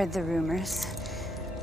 heard the rumors.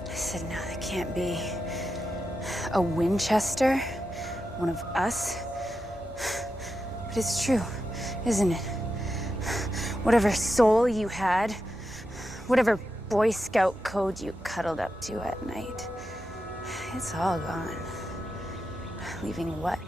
I said, no, that can't be. A Winchester? One of us? But it's true, isn't it? Whatever soul you had, whatever Boy Scout code you cuddled up to at night, it's all gone. Leaving what?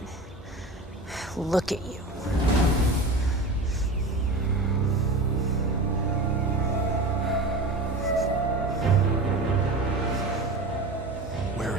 Look at you.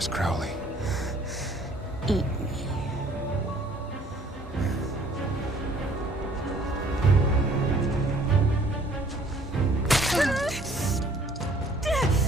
Is Crowley? Eat me.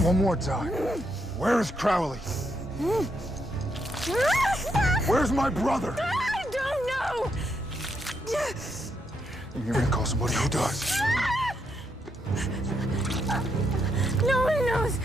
One more time. Where is Crowley? Where's my brother? I don't know! You're gonna call somebody who does. No one knows.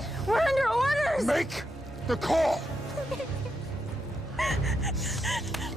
Call. We're under orders. Make the call!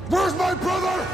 Where's my brother?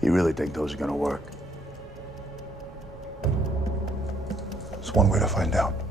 You really think those are gonna work? It's one way to find out.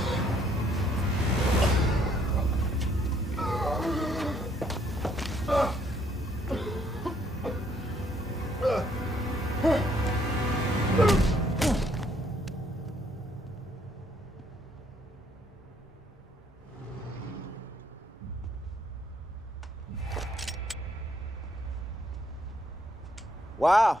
Wow.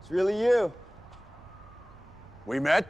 It's really you. We met?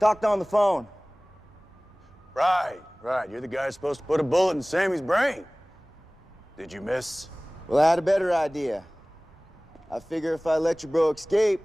Talked on the phone. Right, right. You're the guy supposed to put a bullet in Sammy's brain. Did you miss? Well, I had a better idea. I figure if I let your bro escape,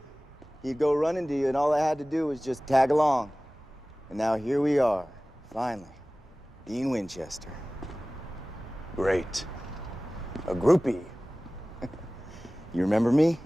he'd go running to you, and all I had to do was just tag along. And now here we are, finally. Dean Winchester. Great. A groupie. You remember me?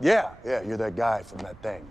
Yeah, yeah, you're that guy from that thing.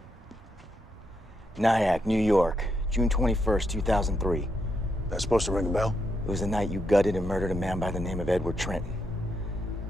Nyack, New York, June 21st, 2003. That's supposed to ring a bell? It was the night you gutted and murdered a man by the name of Edward Trenton.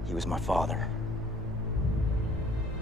He was my father.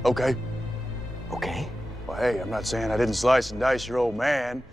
Okay. Okay? Well, hey, I'm not saying I didn't slice and dice your old man.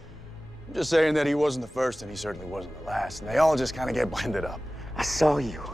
I'm just saying that he wasn't the first and he certainly wasn't the last. And they all just kind of get blended up. I saw you.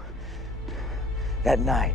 That night.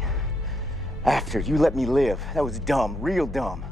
After you let me live. That was dumb, real dumb.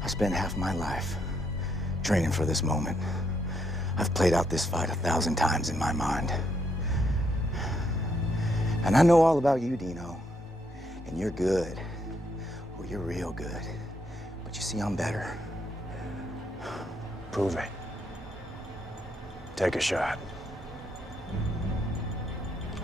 I spent half my life training for this moment. I've played out this fight a thousand times in my mind. And I know all about you, Dino. And you're good. Oh, you're real good. But you see, I'm better. Prove it. Take a shot.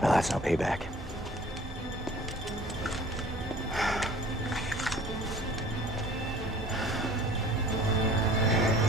Well, that's no payback.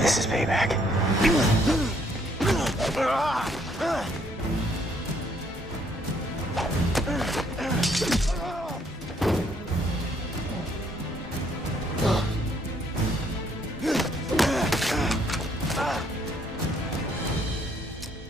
This is payback.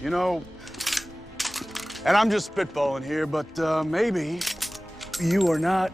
You know, and I'm just spitballing here, but uh, maybe you are not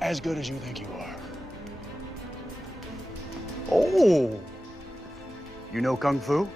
as good as you think you are. Oh, you know Kung Fu?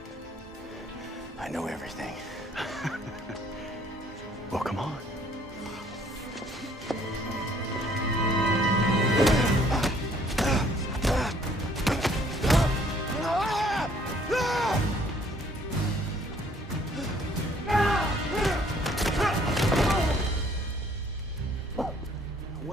I know everything. Well, come on.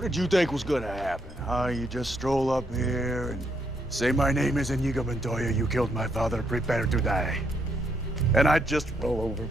Did you think was gonna happen? Huh? You just stroll up here and say my name is Inigo Montoya, you killed my father, prepare to die. And I'd just roll over.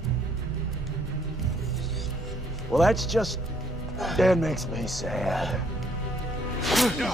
Well, that's just. That makes me sad. You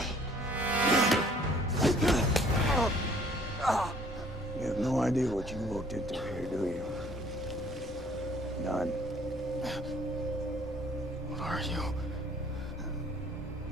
have no idea what you walked into here, do you? None. What are you?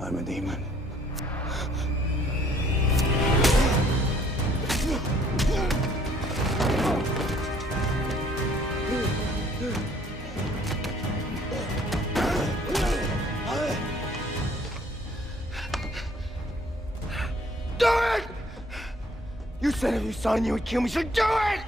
I'm a demon. Do it! You said if you saw him, you would kill me, so do it!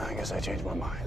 I guess I changed my mind.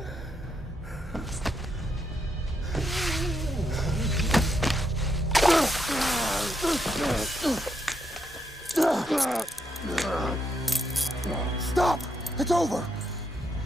Stop! It's over!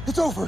It's over,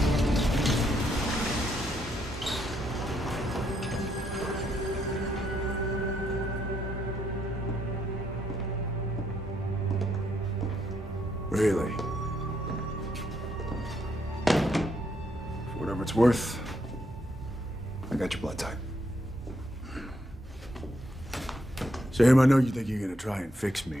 Sam, I know you think you're gonna try and fix me.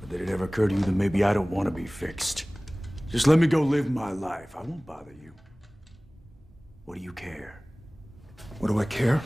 But did it ever occur to you that maybe I don't want to be fixed? Just let me go live my life. I won't bother you. What do you care? What do I care?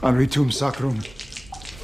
Anritum sacrum,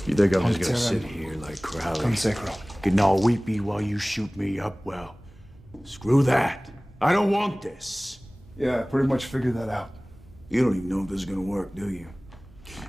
You think I'm just gonna sit here like Crowley? cum sacro. Getting all weepy while you shoot me up? Well, screw that. I don't want this. Yeah, I pretty much figured that out. You don't even know if this is gonna work, do you?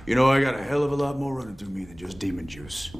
You know, I got a hell of a lot more running through me than just demon juice.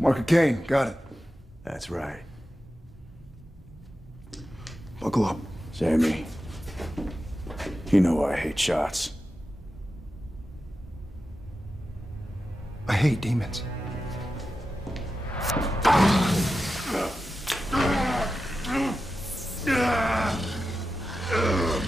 Mark of Cain, got it. That's right. Buckle up. Sammy, you know I hate shots. I hate demons.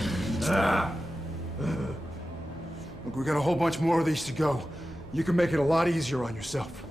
Look, we got a whole bunch more of these to go. You can make it a lot easier on yourself.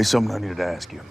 Hey, something I needed to ask you.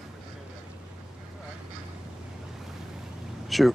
Sure.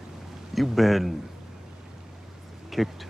You've been kicked,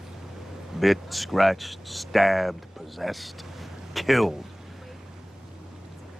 bit, scratched, stabbed, possessed, killed.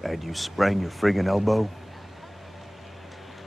And you sprained your friggin' elbow?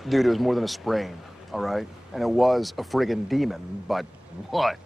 Dude, it was more than a sprain, all right? And it was a friggin' demon, but What?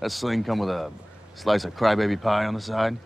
That sling come with a slice of crybaby pie on the side?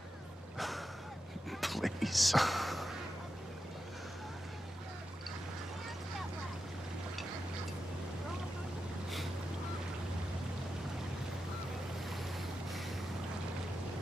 Please.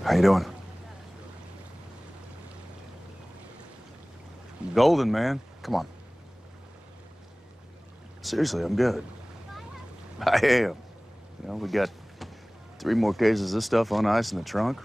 how you doing? Golden, man. Come on. Seriously, I'm good. I am. You know, we got three more cases of this stuff on ice in the trunk.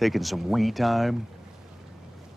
Taking some wee time.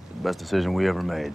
The best decision we ever made.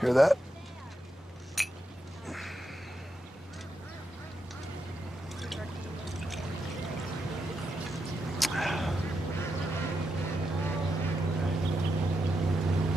Hear that?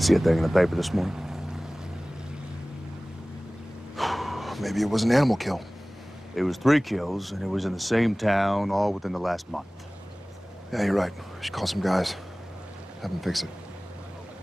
See a thing in the paper this morning? Maybe it was an animal kill. It was three kills, and it was in the same town, all within the last month. Yeah, you're right. We should call some guys. Have them fix it.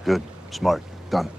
Good, smart. Done.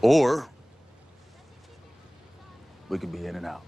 Or we could be in and out.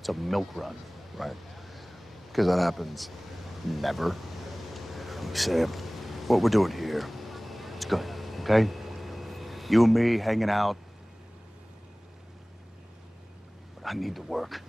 It's a milk run. Right. Because that happens never. Sam, what we're doing here, it's good, okay? You and me hanging out, But I need to work.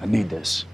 I need this.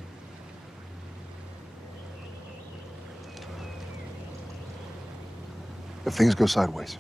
If things go sideways,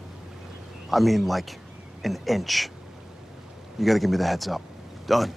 I mean like an inch, you gotta give me the heads up. Done.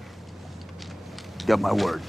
Got my word.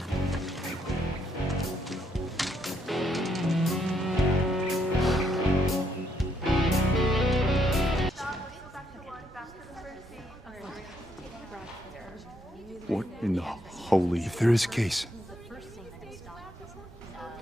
There is a case,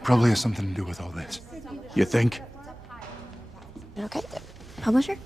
probably has something to do with all this. You think? Okay. Publisher?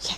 Yeah.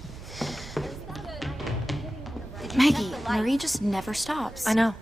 Maggie, Marie just never stops. I know.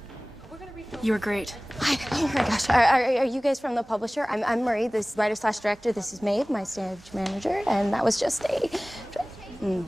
You were great. Hi. Oh my gosh. Are, are, are you guys from the publisher? I'm, I'm Marie, this writer slash director. This is Maeve, my stage manager, and that was just a. Mm.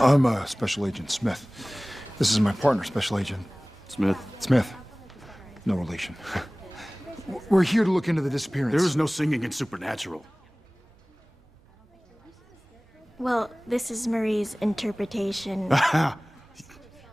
I'm uh, Special Agent Smith. This is my partner, Special Agent Smith, Smith. No relation. We're here to look into the disappearance. there is no singing in Supernatural. Well, this is Marie's interpretation.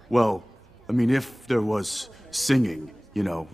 Well, I mean, if there was singing, you know,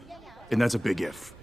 and that's a big if.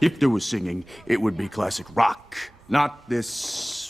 If there was singing, it would be classic rock, not this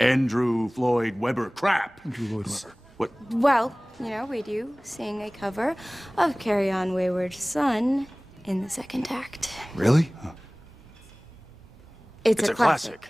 Andrew Floyd Webber crap. Andrew Lloyd Webber. What? Well, you know, we do sing a cover of Carry On Wayward Son in the second act. Really? It's, It's a classic.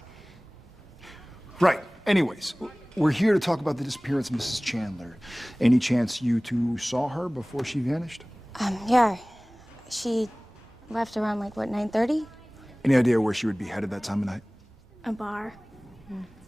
Right. Anyways, we're here to talk about the disappearance of Mrs. Chandler. Any chance you two saw her before she vanished? Um, yeah. She left around like what, 9:30? Any idea where she would be headed that time of night? a bar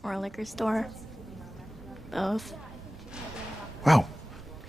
or a liquor store. Both. Wow.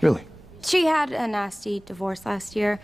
Really? She had a nasty divorce last year.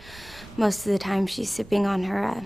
Most of the time she's sipping on her uh,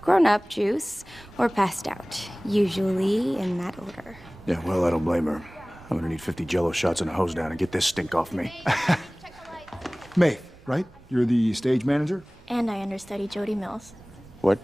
grown-up juice or passed out, usually in that order. Yeah, well, I don't blame her. I'm gonna need 50 jello shots and a hose down and get this stink off me. Maeve, right? You're the stage manager? And I understudy Jody Mills. What?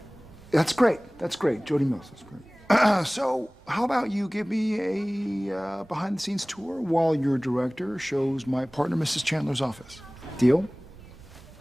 That's great. That's great. Jody Mills, that's great. so, how about you give me a uh, behind the scenes tour while your director shows my partner, Mrs. Chandler's office? Deal?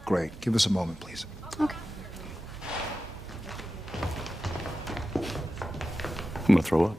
Great. Give us a moment, please. Okay. I'm gonna throw up.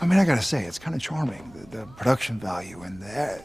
I mean, I gotta say, it's kind of charming. The, the production value and the.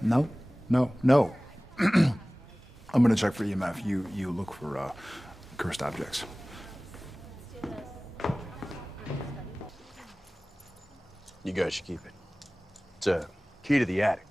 No, no, no. I'm gonna check for EMF. You you look for uh, cursed objects. You guys should keep it. It's a key to the attic.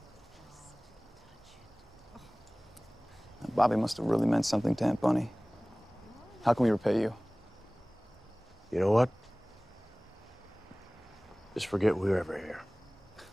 Bobby must have really meant something to Aunt Bunny. How can we repay you? You know what? Just forget we were ever here.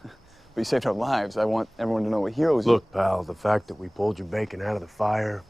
But you saved our lives. I want everyone to know we're heroes. Look, pal, the fact that we pulled your bacon out of the fire,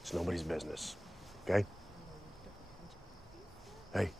it's nobody's business. Okay? Hey,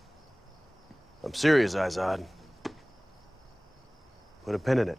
I'm serious, Izod. Put a pin in it,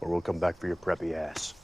or we'll come back for your preppy ass.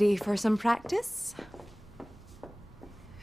Ready for some practice?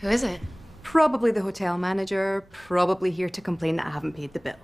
Who is it? Probably the hotel manager, probably here to complain that I haven't paid the bill.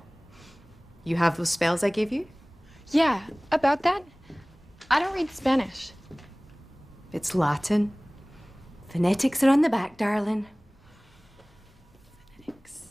You have those spells I gave you? Yeah, about that? I don't read Spanish. It's Latin. Phonetics are on the back, darling. Phonetics.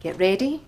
Get ready.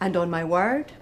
And on my word.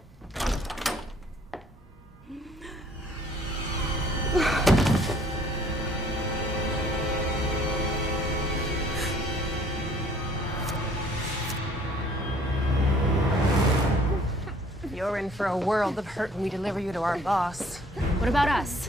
You're in for a world of hurt when we deliver you to our boss. What about us?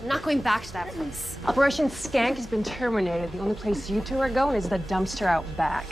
I'm not going back to that place. Operation Skank has been terminated. The only place you two are going is the dumpster out back.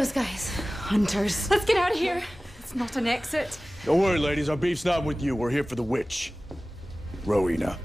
Those guys? Hunters. Let's get out of here. It's not an exit. Don't worry, ladies. Our beef's not with you. We're here for the witch. Rowena.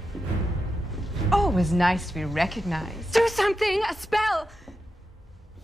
Oh, Always nice to be recognized. Do something! A spell!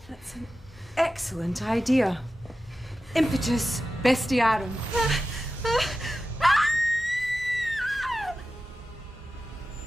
That's an excellent idea. Impetus bestiarum.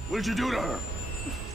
What did you do to her?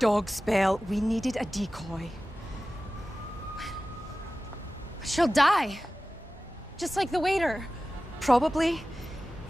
dog spell. We needed a decoy. She'll die. Just like the waiter. Probably.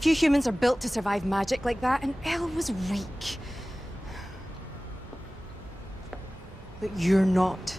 Few humans are built to survive magic like that, and Elle was weak. But you're not.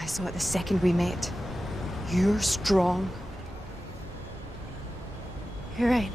I saw it the second we met. You're strong. You're right.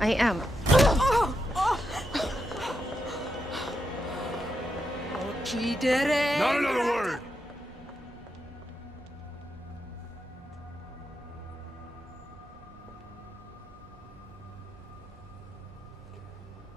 I am. Oh, oh. She did it! Not another word!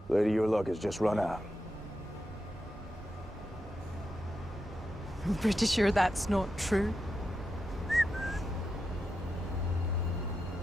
Lady, your luck has just run out. I'm pretty sure that's not true.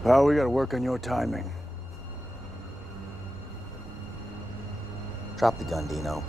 Pal, we gotta work on your timing. Drop the gun, Dino.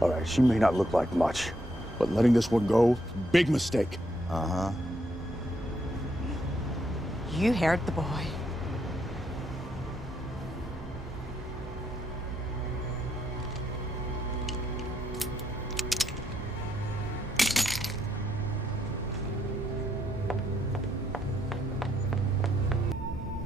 All right, she may not look like much, but letting this one go, big mistake. Uh huh. You heard the boy.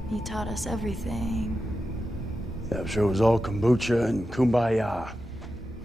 He taught us everything. That sure was all kombucha and kumbaya.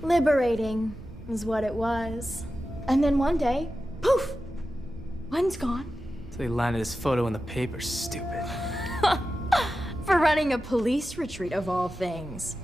Liberating is what it was. And then one day, poof, one's gone. So he landed his photo in the paper, stupid. For running a police retreat of all things.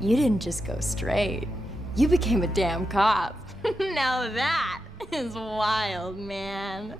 You didn't just go straight. You became a damn cop. now that is wild, man.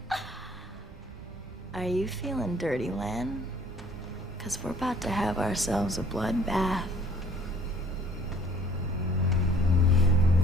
Are you feeling dirty, Len? Because we're about to have ourselves a bloodbath.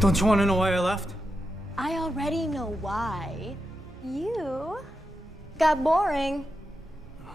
Don't you want to know why I left? I already know why. You got boring.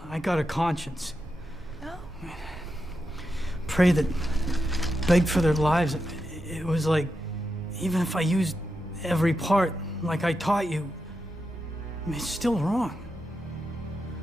I got a conscience. Oh. Pray that, begged for their lives. It was like, even if I used every part like I taught you, it's still wrong.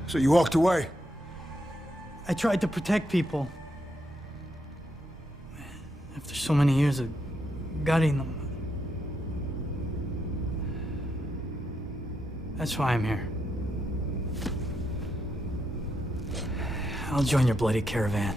So you walked away? I tried to protect people. After so many years of gutting them. That's why I'm here. I'll join your bloody caravan.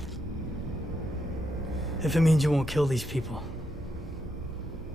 If it means you won't kill these people.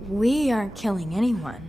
We aren't killing anyone.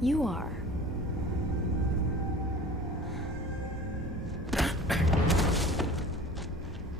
You are.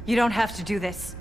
You don't have to do this.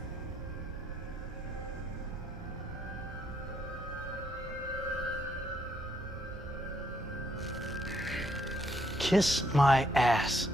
Kiss my ass.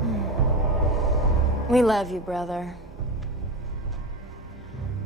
Hmm. We love you, brother.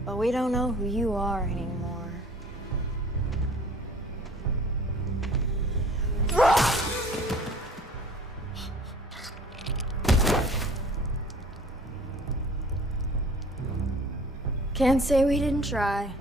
But we don't know who you are anymore. Can't say we didn't try.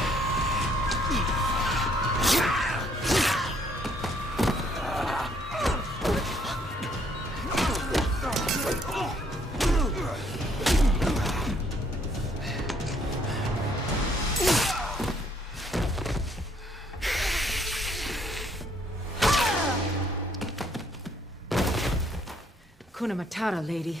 Hakuna Matata, lady.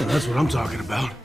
Well, that's what I'm talking about.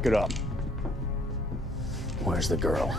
Back it up. Where's the girl?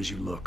As you look.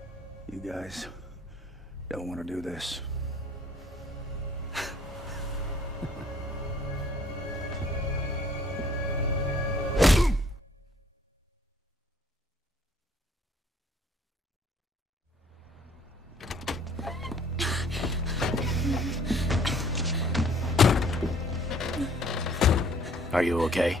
Are you okay?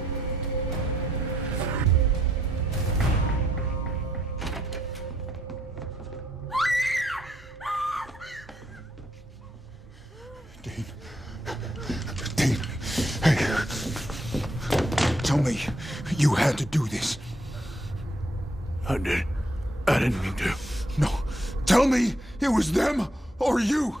Was them or you.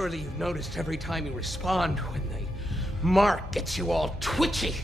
Surely you've noticed every time you respond when the mark gets you all twitchy,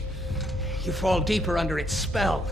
you fall deeper under its spell.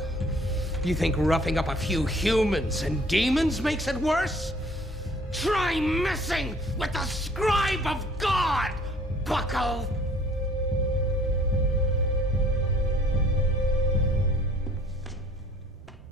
You think roughing up a few humans and demons makes it worse? Try messing with the scribe of God, bucko!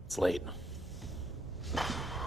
It's late.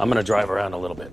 I'm gonna drive around a little bit,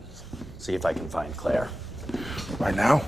see if I can find Claire. Right now?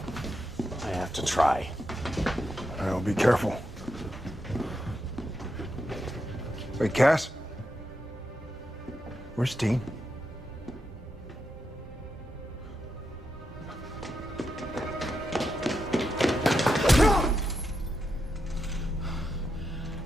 I have to try. I'll be careful. Wait, Cass? Where's Dean?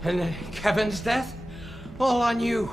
And uh, Kevin's death? All on you.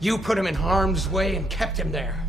You put him in harm's way and kept him there.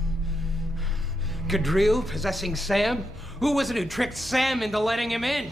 Gadriel possessing Sam? Who was it who tricked Sam into letting him in?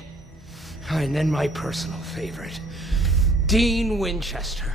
And then my personal favorite, Dean Winchester,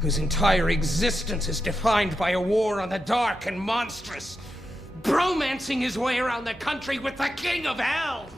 whose entire existence is defined by a war on the dark and monstrous, bromancing his way around the country with the King of Hell!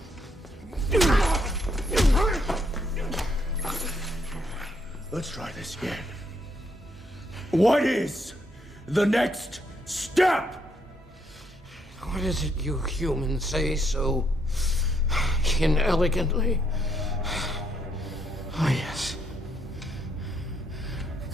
Let's try this again. What is the next step? What is it you humans say so inelegantly? Oh, yes.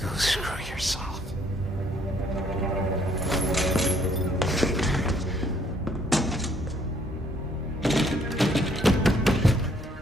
Go screw yourself.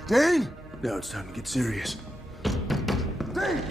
Dean? Now it's time to get serious. Dean!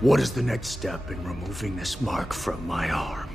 What is the next step in removing this mark from my arm?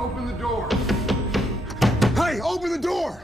Dean, open the door. Hey, open the door!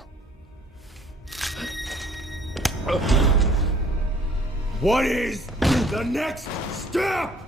What is the next step?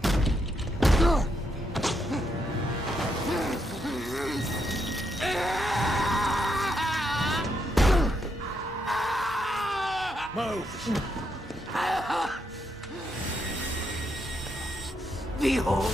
Move. Behold,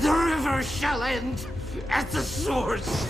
the river shall end at the source.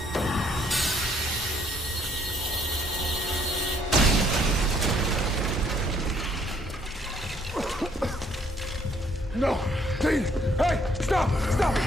No! Dean! Hey! Stop! Stop!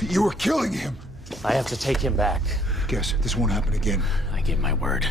You were killing him! I have to take him back. Guess this won't happen again. I give my word.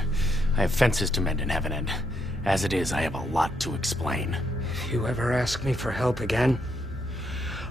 I have fences to mend in heaven, and as it is, I have a lot to explain. You ever ask me for help again,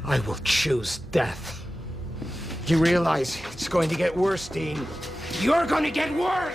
I will choose death. You realize it's going to get worse, Dean? You're going to get worse!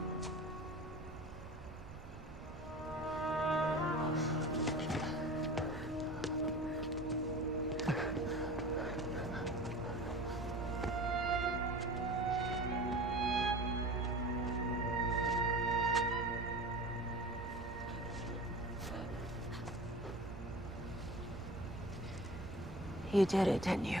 You did it, didn't you?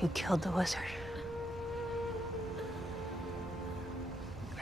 You killed the wizard.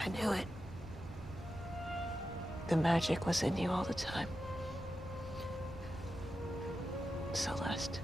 I knew it. The magic was in you all the time. Celeste.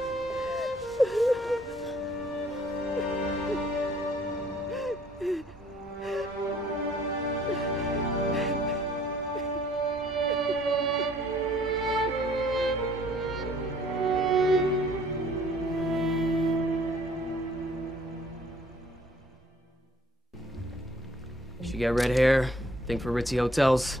She got red hair, think for ritzy hotels.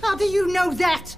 How do you know that?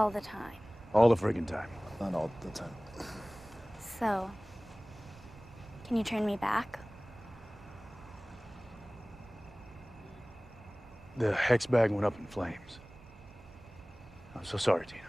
All the time. All the friggin' time. Not all the time. So, can you turn me back? The hex bag went up in flames. I'm so sorry, Tina.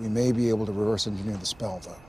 We may be able to reverse engineer the spell, though.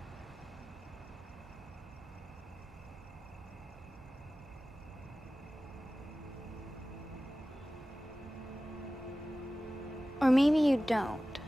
Or maybe you don't.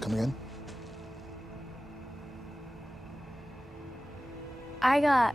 Come again? I got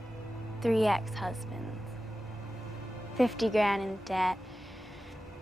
three ex husbands, 50 grand in debt,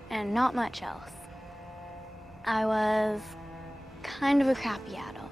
and not much else. I was kind of a crappy adult.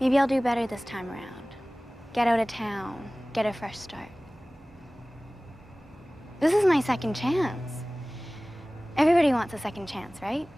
Maybe I'll do better this time around. Get out of town, get a fresh start. This is my second chance. Everybody wants a second chance, right?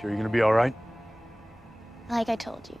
Sure you're gonna be all right? Like I told you,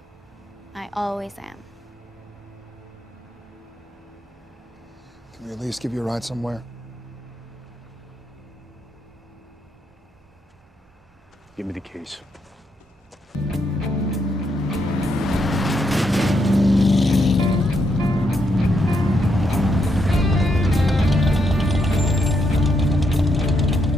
I always am. Can we at least give you a ride somewhere? Give me the keys.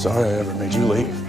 Sorry I ever made you leave.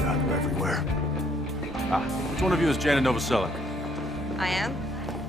God, they're everywhere. Ah, which one of you is Janet Novoselic? I am.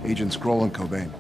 Agent Grohl and Cobain.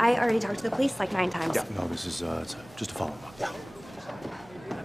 I already talked to the police like nine times. Yeah, no, this is uh, it's just a follow-up. Yeah.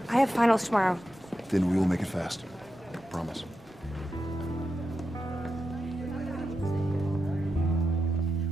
I have finals tomorrow. Then we will make it fast. I promise.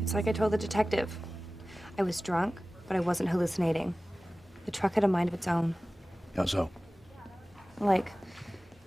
It's like I told the detective. I was drunk, but I wasn't hallucinating. The truck had a mind of its own. How so? Like,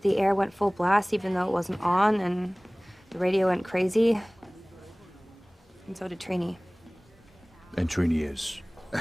the air went full blast even though it wasn't on, and the radio went crazy. And so did Trini. And Trini is.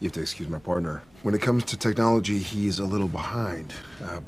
You have to excuse my partner. When it comes to technology, he's a little behind. Uh,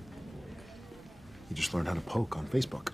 he just learned how to poke on Facebook.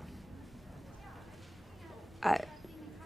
I,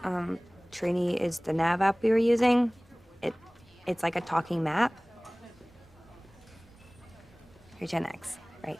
um, Trini is the nav app we were using. It, it's like a talking map. You're Gen X, right?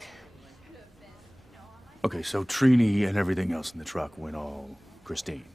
Okay, so Trini and everything else in the truck went all Christine.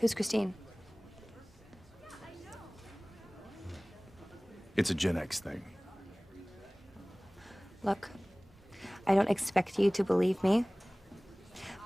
Who's Christine? It's a Gen X thing. Look, I don't expect you to believe me,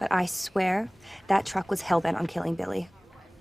but I swear that truck was hellbent on killing Billy.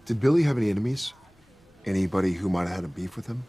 Did Billy have any enemies? Anybody who might have had a beef with him?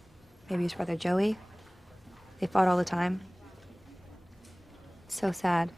Maybe his brother Joey. They fought all the time. So sad.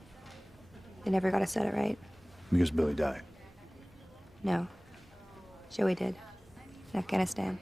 They never got to set it right. Because Billy died. No. Joey did. In Afghanistan.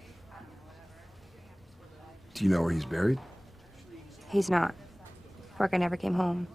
Do you know where he's buried? He's not. Parker never came home.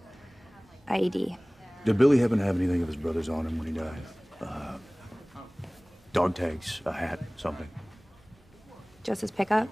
IED. Did Billy happen to have anything of his brother's on him when he died? Dog tags, a hat, something. Just his pickup?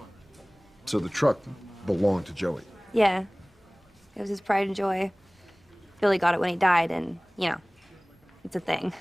So the truck belonged to Joey. Yeah. It was his pride and joy. Billy got it when he died, and, you know, it's a thing.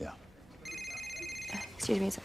Yeah. Excuse me a sec.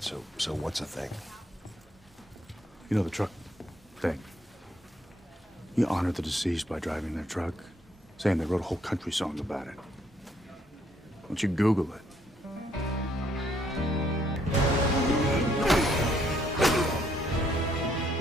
So, so what's a thing? You know the truck thing. You honor the deceased by driving their truck, saying they wrote a whole country song about it. Why don't you Google it?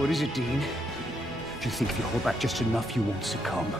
What is it, Dean? Do you think if you hold back just enough, you won't succumb?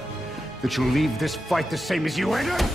That you'll leave this fight the same as you entered?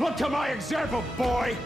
Look to my example, boy!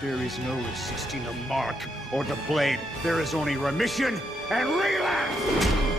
There is no resisting the mark or the blade. There is only remission and relapse!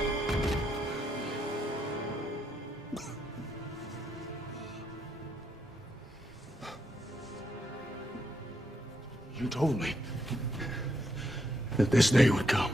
This day would come.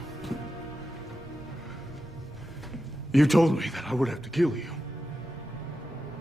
You told me that I would have to kill you.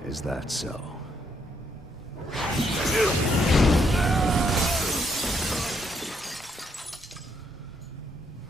Is that so?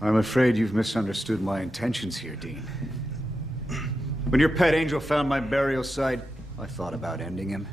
I'm afraid you've misunderstood my intentions here, Dean. When your pet angel found my burial site, I thought about ending him.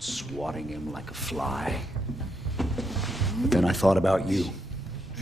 Swatting him like a fly. But then I thought about you.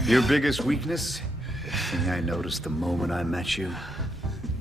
Your biggest weakness? The thing I noticed the moment I met you?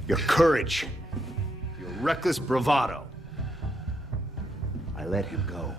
Your courage. Your reckless bravado. I let him go,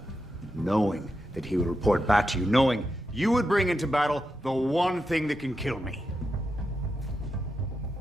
knowing that he would report back to you, knowing you would bring into battle the one thing that can kill me.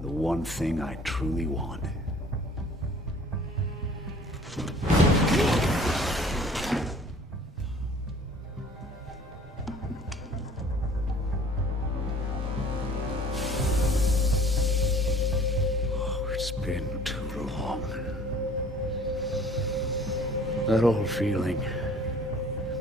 The one thing I truly want. Feeling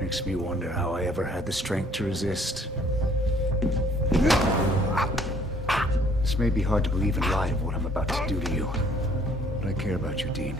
makes me wonder how I ever had the strength to resist. This may be hard to believe in light of what I'm about to do to you. But I care about you, Dean.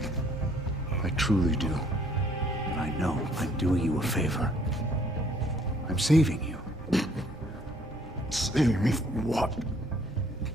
I truly do. And I know I'm doing you a favor. I'm saving you. Saving me from what?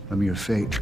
From your fate.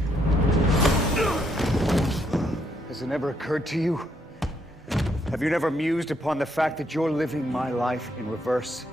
Has it never occurred to you? Have you never mused upon the fact that you're living my life in reverse?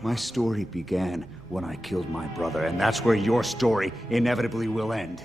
My story began when I killed my brother, and that's where your story inevitably will end.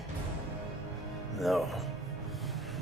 No.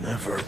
Never.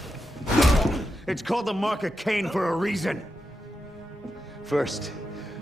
It's called the Mark of Cain for a reason. First,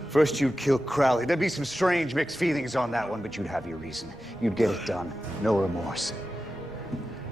first you'd kill Crowley. There'd be some strange mixed feelings on that one, but you'd have your reason. You'd get it done. No remorse.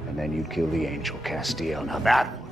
And then you'd kill the Angel Castiel. Now that one,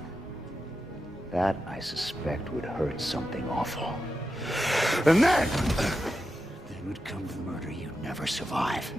that I suspect would hurt something awful. And then, then would come the murder you'd never survive.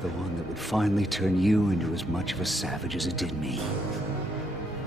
The one that would finally turn you into as much of a savage as it did me.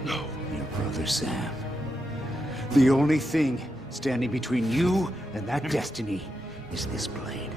No. Your brother Sam. The only thing standing between you and that destiny is this blade.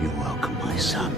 You're welcome, my son.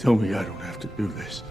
Tell me I don't have to do this.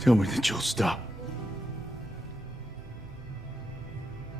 Tell me that you'll stop.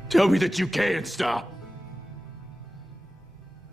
Tell me that you can't stop.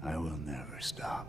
I will never stop.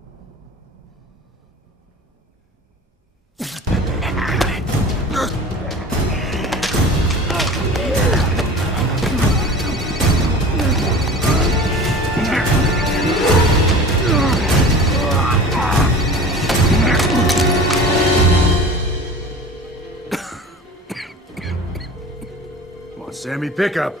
Sammy, pick up.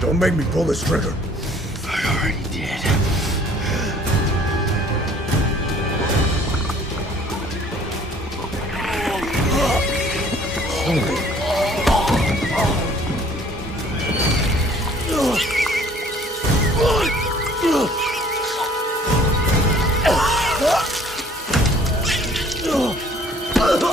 Don't make me pull this trigger.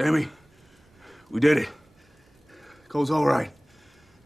Sammy, we did it. Cole's all right.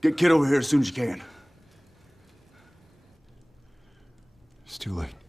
Get Kit over here as soon as you can. It's too late.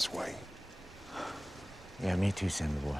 This way. Yeah, me too, Sammy boy.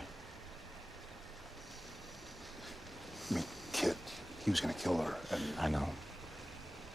I mean, Kit, he was gonna kill her, and I know.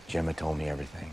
Gemma told me everything.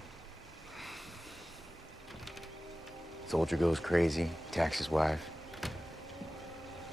Soldier goes crazy, attacks his wife.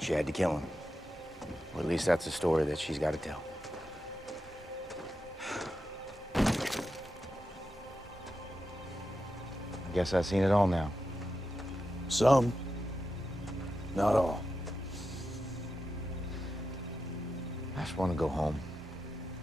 She had to kill him. Or at least that's the story that she's got to tell. I guess I've seen it all now. Some. Not all. I just want to go home,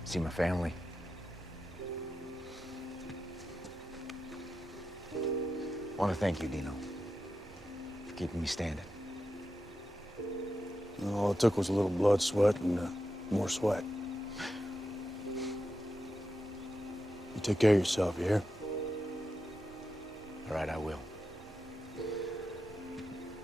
see my family. I want to thank you, Dino, for keeping me standing. All it took was a little blood, sweat, and uh, more sweat. You take care of yourself, you hear? All right, I will.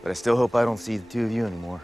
But I still hope I don't see the two of you anymore.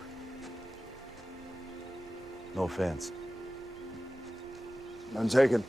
No offense. none taken.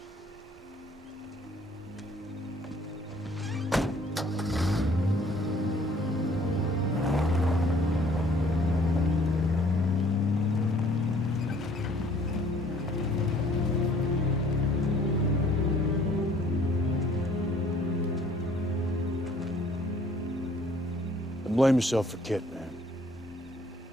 Blame yourself for Kit, man.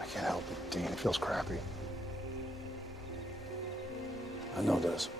I can't help it, Dean. It feels crappy. I know it does.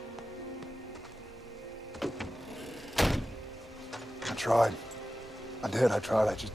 I tried. I did. I tried. I just.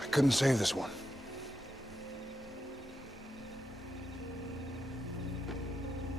I couldn't save this one.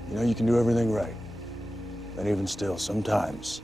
You know, you can do everything right. And even still, sometimes,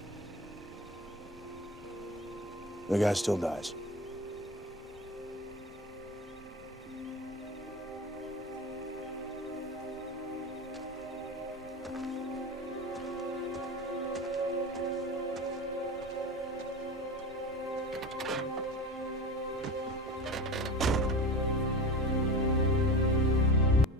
the guy still dies.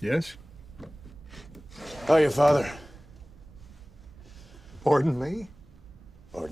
Yes? How are you, Father? Pardon me?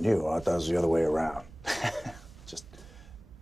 Pardon you. I thought it was the other way around. Just.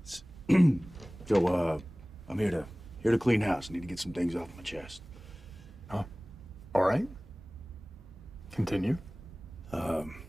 so, uh, I'm here to here to clean house. I Need to get some things off my chest. Huh? All right. Continue. Um,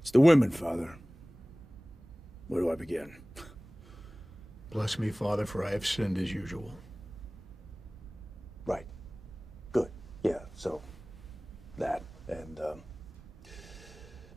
it's the women, Father. Where do I begin? Bless me, Father, for I have sinned as usual. Right. Good. Yeah. So, that and um,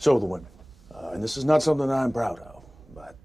so the women. Uh, and this is not something I'm proud of, but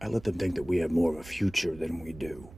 I let them think that we have more of a future than we do.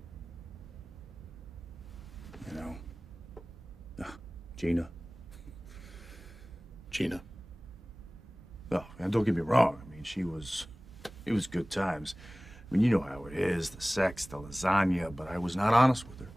You know, Ah, Gina. Gina. Oh, and don't get me wrong. I mean, she was. It was good times. I mean, you know how it is the sex, the lasagna, but I was not honest with her.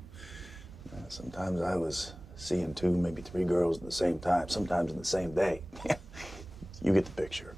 Uh, sometimes I was seeing two, maybe three girls at the same time, sometimes in the same day. you get the picture.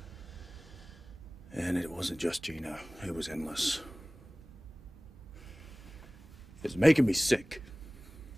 And it wasn't just Gina, it was endless. It's making me sick.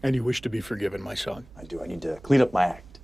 And you wish to be forgiven, my son? I do. I need to clean up my act.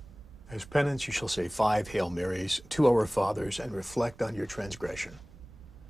As penance, you shall say five Hail Marys, two Our Fathers, and reflect on your transgression.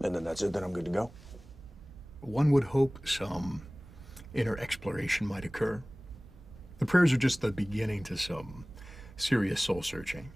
And then that's it, then I'm good to go. One would hope some inner exploration might occur. The prayers are just the beginning to some serious soul searching.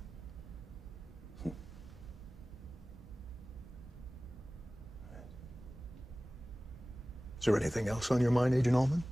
There anything else on your mind, Agent Allman?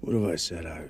What have I said? I.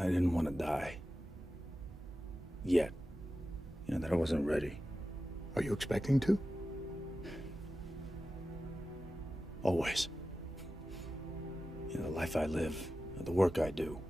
I didn't want to die. Yet. You know, that I wasn't ready. Are you expecting to? Always. You know, the life I live, the work I do.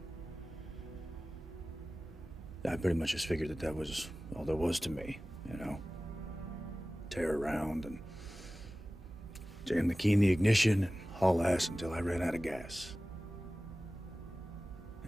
I pretty much just figured that that was all there was to me, you know? Tear around and jam the key in the ignition and haul ass until I ran out of gas.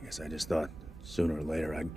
I guess I just thought sooner or later I'd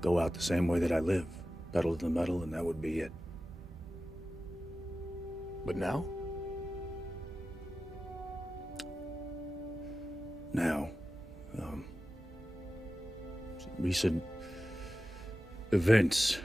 go out the same way that I live, pedal to the metal, and that would be it. But now? Now, um, recent events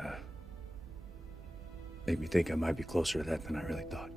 uh, me think I might be closer to that than I really thought.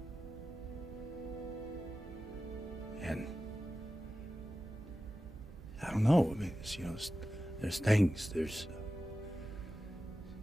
And I don't know. I mean, you know, there's, there's things, there's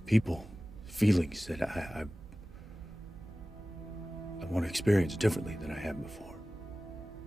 people, feelings that I, I I want to experience differently than I have before,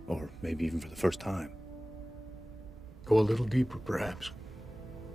or maybe even for the first time. Go a little deeper, perhaps,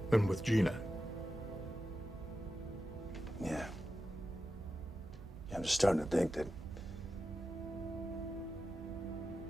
than with Gina. Yeah. Yeah, I'm just starting to think that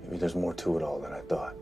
maybe there's more to it all than I thought.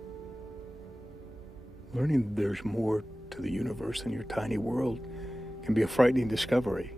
Learning that there's more to the universe than your tiny world can be a frightening discovery.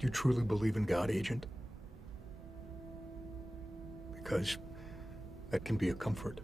You truly believe in God, Agent? Because that can be a comfort.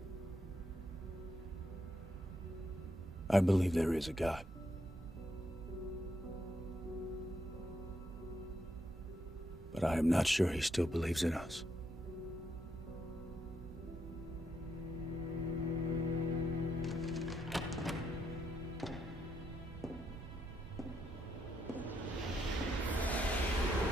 I believe there is a God. But I am not sure he still believes in us.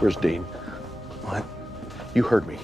Where's Dean? What? You heard me.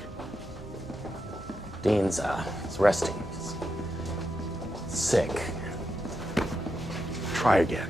Dean's, uh, he's resting. He's sick. Try again.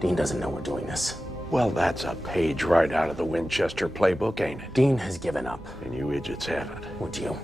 Dean doesn't know we're doing this. Well, that's a page right out of the Winchester playbook, ain't it? Dean has given up. And you idiots haven't. Would you?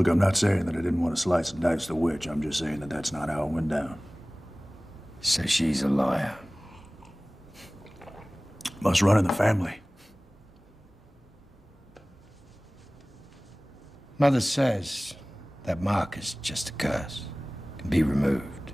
Look, I'm not saying that I didn't want to slice and dice the witch. I'm just saying that that's not how it went down. So she's a liar. Must run in the family. Mother says that mark is just a curse. Can be removed.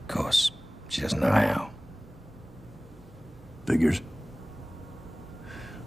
Of course, she doesn't know how. Figures.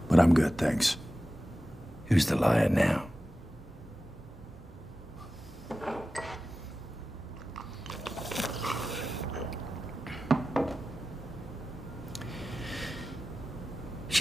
But I'm good, thanks. Who's the liar now?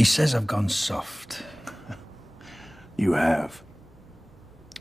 She says I've gone soft. You have.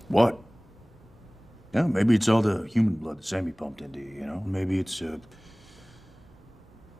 What? Yeah, maybe it's all the human blood that Sammy pumped into you, you know? Maybe it's, uh...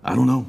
I don't know.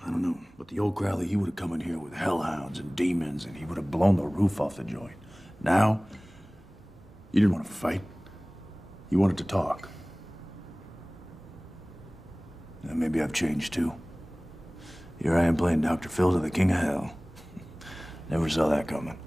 I don't know, but the old Crowley, he would have come in here with hellhounds and demons, and he would have blown the roof off the joint. Now, you didn't want to fight. You wanted to talk. And maybe I've changed too. Here I am playing Dr. Phil to the King of Hell. Never saw that coming.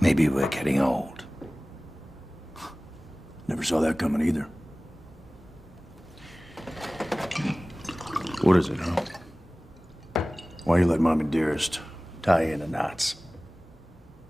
Maybe we're getting old. Never saw that coming either. What is it, huh? Why you let Mommy Dearest tie you in the knots?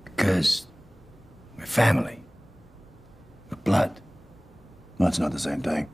Because we're family. We're blood. That's not the same thing.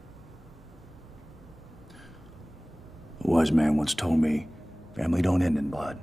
A wise man once told me, family don't end in blood.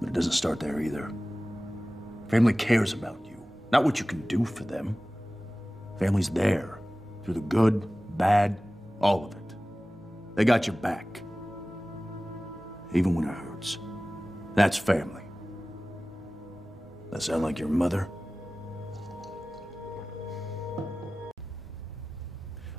But it doesn't start there either. Family cares about you, not what you can do for them. Family's there, through the good, bad, all of it. They got your back. Even when it hurts. That's family. That sound like your mother?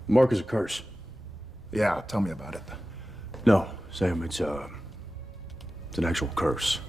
Mark is a curse. Yeah, tell me about it. No, Sam, it's uh it's an actual curse.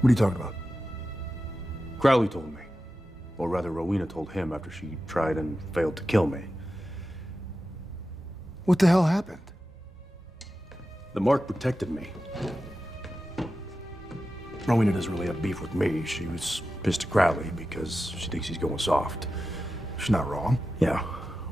What are you talking about? Crowley told me. Or rather, Rowena told him after she tried and failed to kill me. What the hell happened? The mark protected me. Rowena doesn't really have beef with me. She was pissed at Crowley because she thinks he's going soft. She's not wrong. Yeah,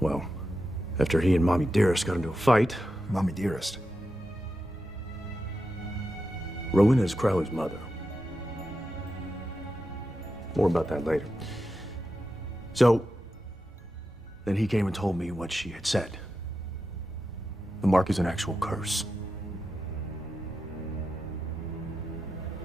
well, after he and Mommy Dearest got into a fight. Mommy Dearest? Rowena is Crowley's mother. More about that later. So, then he came and told me what she had said. The mark is an actual curse.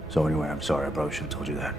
So anyway, I'm sorry. I probably should have told you that.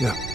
Yeah.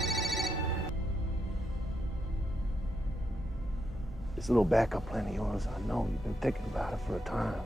This little backup plan of yours, I know you've been thinking about it for a time.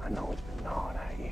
I know it's been gnawing at you.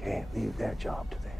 Can't leave that job to them.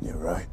You're right.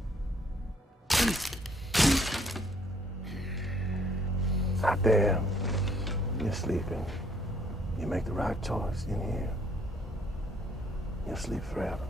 Out there, you're sleeping. You make the right choice in here. You'll sleep forever.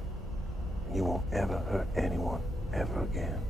You won't ever hurt anyone ever again.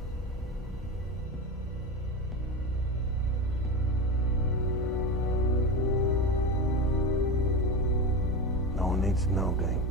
No one needs to know, Dean.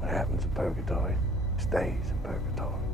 What happens in purgatory stays in purgatory.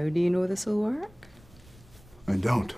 How do you know this will work? I don't.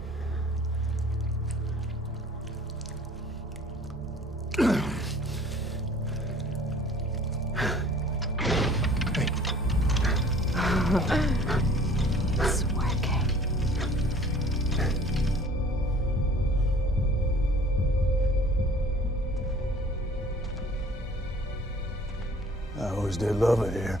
Did love it here.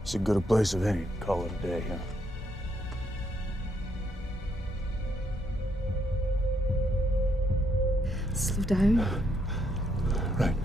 It's a good a place of any. Call it a day, huh? Slow down. Right.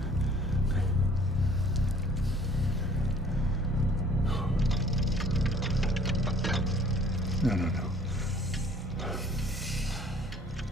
No, no, no.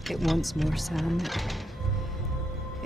It wants more, Sam.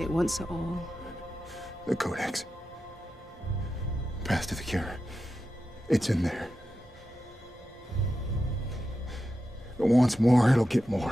It wants it all. The Codex. Path to the cure. It's in there. It wants more, it'll get more.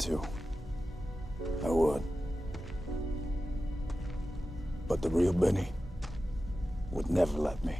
To, I would. But the real Benny would never let me.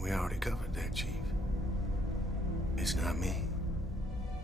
We already covered that, Chief. It's not me.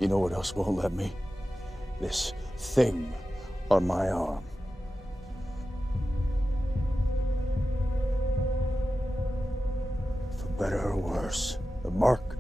You know what else won't let me? This thing on my arm. For better or worse, the mark,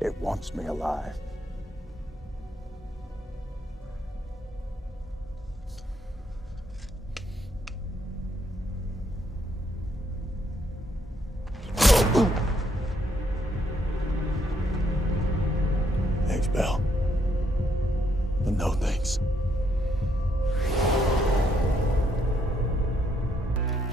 it wants me alive.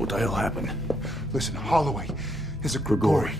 What the hell happened? Listen, Holloway is a Grigori.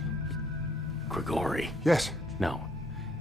Grigori. Yes. No.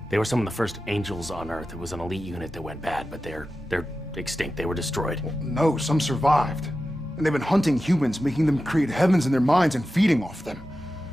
They were some of the first angels on Earth. It was an elite unit that went bad, but they're they're extinct. They were destroyed. No, some survived. And they've been hunting humans, making them create heavens in their minds and feeding off them.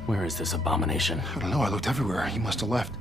Where is this abomination? I don't know. I looked everywhere. He must have left.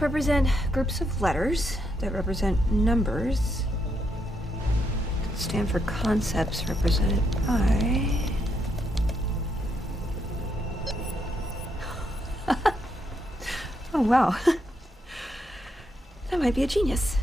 Represent groups of letters that represent numbers. that Stand for concepts represented by. oh, wow. that might be a genius.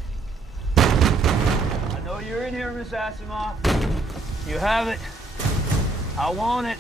I know you're in here, Miss Asimov. You have it. I want it.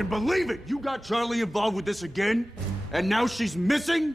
Freaking believe it! You got Charlie involved with this again? And now she's missing?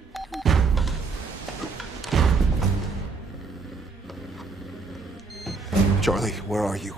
Charlie, where are you?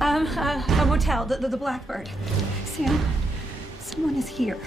Um, uh, a motel, the, the, the Blackbird. Sam, someone is here.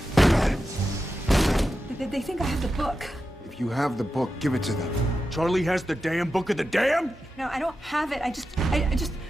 They, they think I have the book. If you have the book, give it to them. Charlie has the damn book of the damn? No, I don't have it. I just, I, I just, I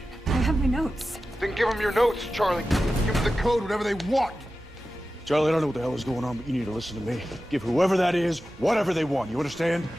have my notes. Then give them your notes, Charlie. Give them the code, whatever they want. Charlie, I don't know what the hell is going on, but you need to listen to me. Give whoever that is whatever they want. You understand?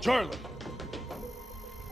Charlie!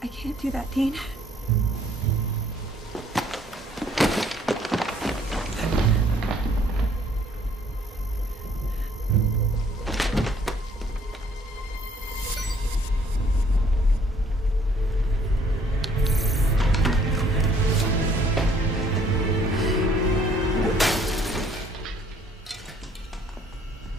I can't do that, Dean.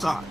Time.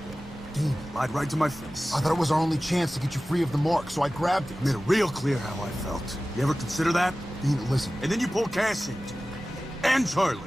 Dean. Lied right to my face. I thought it was our only chance to get you free of the mark, so I grabbed it. Made it real clear how I felt. You ever consider that? Dean, listen. And then you pull Cass in. And Charlie.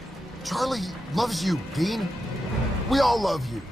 Charlie loves you, Dean. We all love you.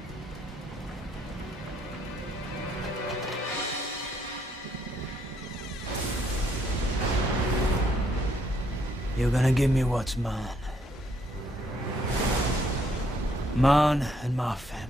You're gonna give me what's mine. Mine and my family's.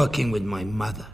Working with my mother.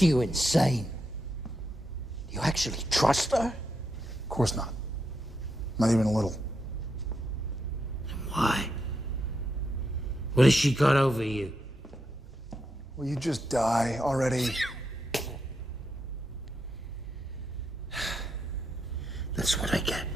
You insane. You actually trust her? Of course not. Not even a little. And why? What has she got over you? Will you just die already? That's what I get.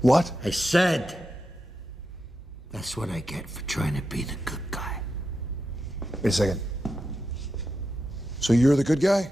What? I said. That's what I get for trying to be the good guy. Wait a second. So you're the good guy?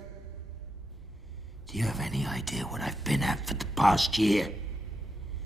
Do you have any idea what I've been at for the past year?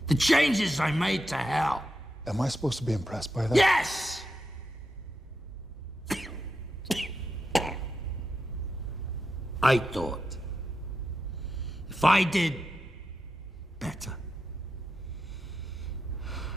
The changes I made to hell. Am I supposed to be impressed by that? Yes! I thought if I did better,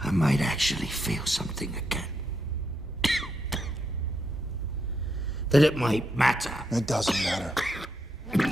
I might actually feel something again. That it might matter. It doesn't matter.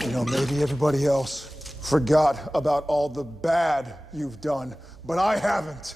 You know, maybe everybody else forgot about all the bad you've done, but I haven't.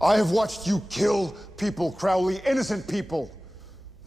I have watched you kill people, Crowley, innocent people.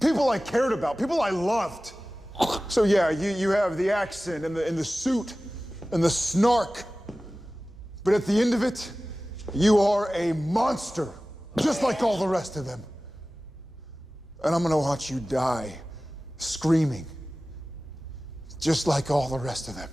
People I cared about, people I loved. So yeah, you, you have the accent and the, and the suit and the snark. But at the end of it, you are a monster, just like all the rest of them. And I'm gonna watch you die, screaming, just like all the rest of them.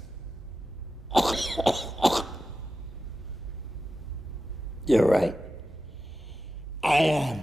You're right. I am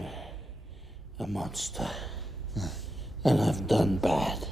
a monster. And I've done bad.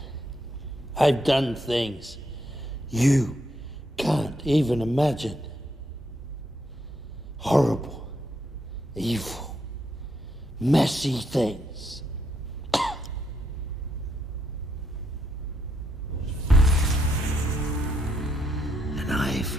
I've done things you can't even imagine. Horrible, evil, messy things.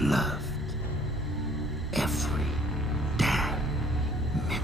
Loved every damn minute.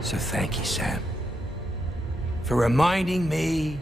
So thank you, Sam, for reminding me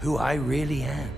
who I really am.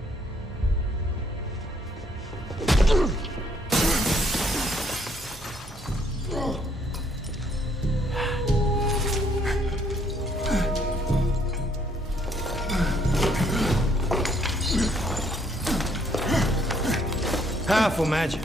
Powerful magic.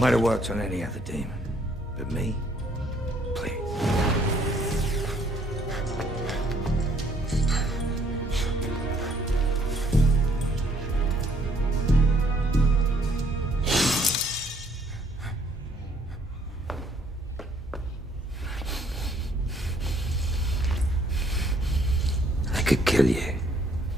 Might have worked on any other demon, but me,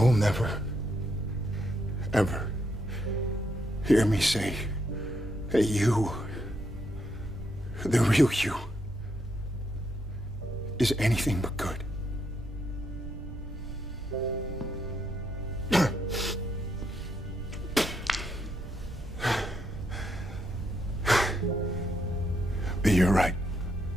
You'll never, ever hear me say that you, the real you, is anything but good.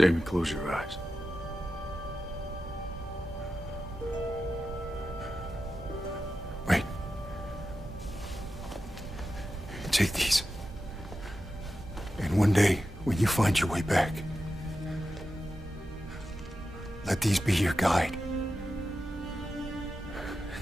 Sammy, close your eyes. Wait. Take these. And one day, when you find your way back, let these be your guide.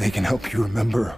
They can help you remember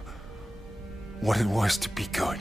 what it was to be good.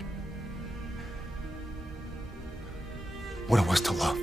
What it was to love.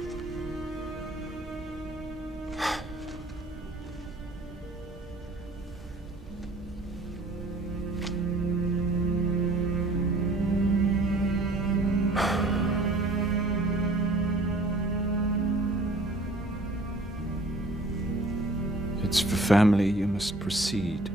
It's for family you must proceed,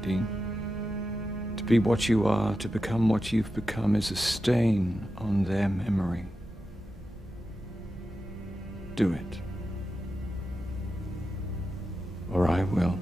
Dean. To be what you are, to become what you've become, is a stain on their memory. Do it. Or I will.